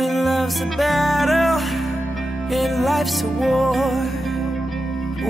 love's a battle and life's a war.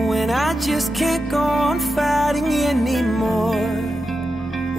When I just can't go on fighting anymore.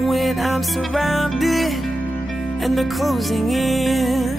When I'm surrounded and they're closing in.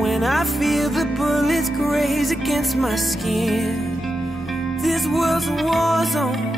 When I feel the bullets graze against my skin. This world's a war zone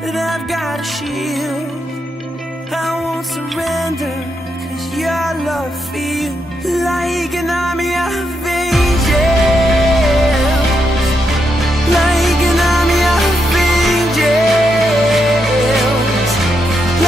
that I've got to shield. I won't surrender, love feels like an army of angels. Like an army of angels.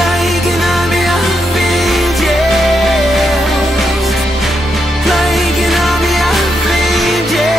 Like an army of angels. Like an army of angels.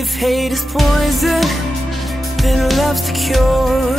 If hate is poison, then love's the cure.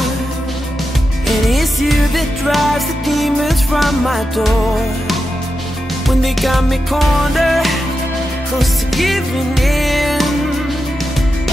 And it's you that drives the demons from my door. When they got me cornered, close to giving in.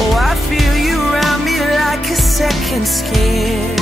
Oh, I feel you around me like a second skin.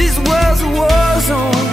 This world's a war zone,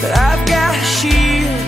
but I've got a shield.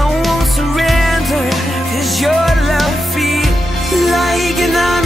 I won't surrender, cause your love feels like an honor.